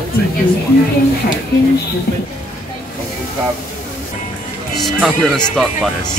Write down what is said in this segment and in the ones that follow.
So I'm gonna start by this.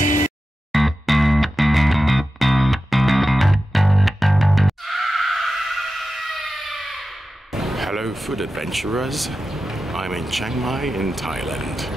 Hello, food adventurers. I'm in Chiang Mai in Thailand.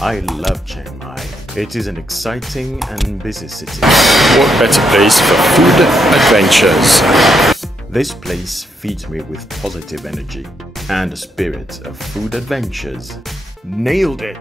I love Chiang Mai. It is an exciting and busy city. What better place for food adventures? This place feeds me with positive energy and a spirit of food adventures. Nailed it!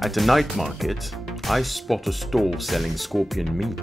At a night market, I spot a stall selling scorpion meat.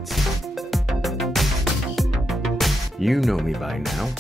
You know me by now.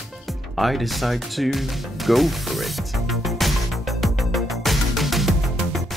I decide to go for it.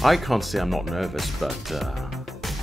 I can't say I'm not nervous, but uh,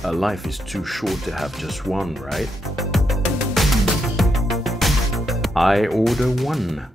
a life is too short to have just one, right? I order one.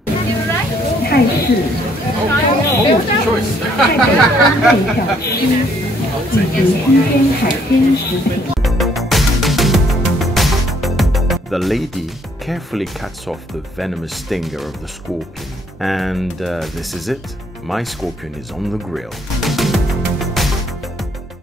the lady carefully cuts off the venomous stinger of the scorpion. And uh, this is it. My scorpion is on the grill.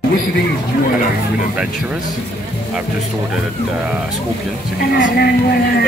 Listening, you are an adventurous. I've just ordered uh, scorpion to.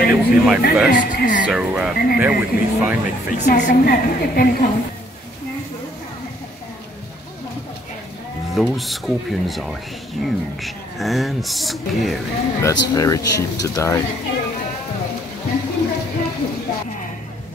It will be my first, so uh, bear with me if I make faces. Those scorpions are huge and scary. That's very cheap to die.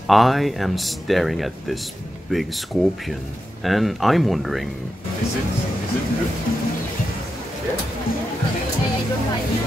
I am staring at this big scorpion and I'm wondering... Is it, is it good?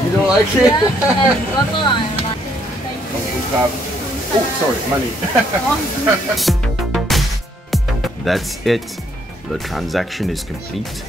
You don't like it? oh, sorry, money. That's it. The transaction is complete.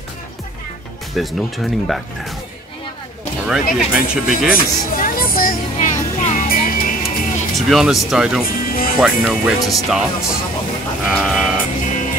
There's no turning back now. Alright, the adventure begins. To be honest, I don't quite know where to start. Uh,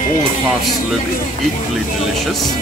all the parts look equally delicious.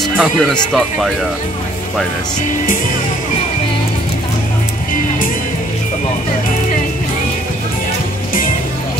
so I'm gonna start by uh, by this.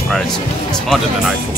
Alright, so it's harder than I thought.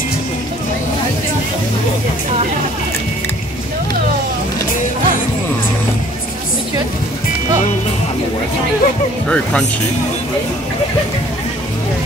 Very crunchy.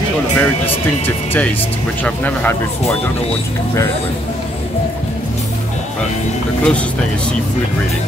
It's got a very distinctive taste, which I've never had before. I don't know what to compare it with. But the closest thing is seafood, really.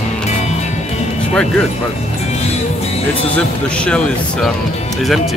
Mm. It's quite good, but it's as if the shell is um, is empty.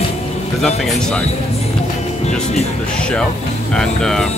There's nothing inside. You just eat the shell, and uh,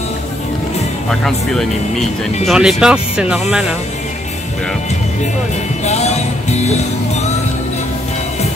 I can't feel any meat, any Dans les pinces, c'est normal. hein. Yeah.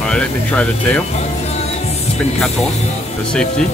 Alright, let me try the tail. It's been cut off, the safety,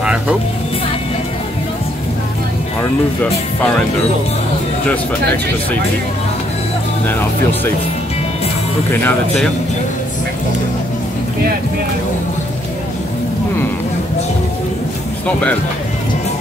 I hope. I'll remove the far end though, just for extra safety. And then I'll feel safe. Okay, now the tail. Hmm. It's not bad.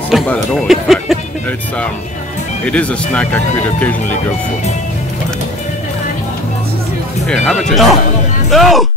It's not bad at all, in fact. It's um it is a snack I could occasionally go for. Here, have a taste. No! No!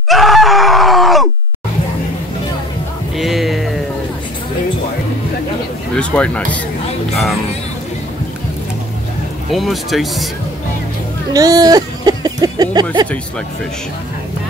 Yeah. It is quite nice. Um, almost tastes, almost tastes like fish.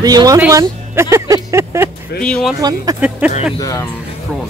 Do you want one? Do you want one? and um, prawn,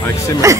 like similar.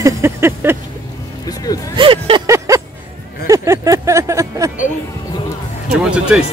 it's good. Do you want to taste?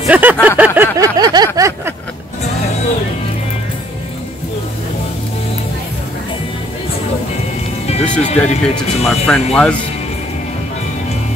This is dedicated to my friend Waz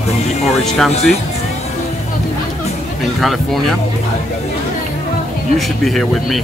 from the Orange County in California. You should be here with me.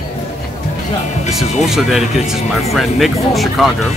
This is also dedicated to my friend Nick from Chicago,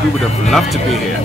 who would have loved to be here.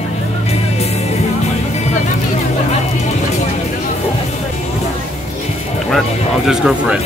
Right, I'll just go for it.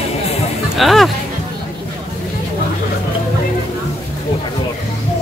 Ah,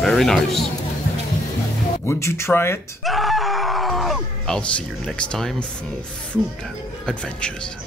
Very nice. Would you try it? No! I'll see you next time for more food adventures.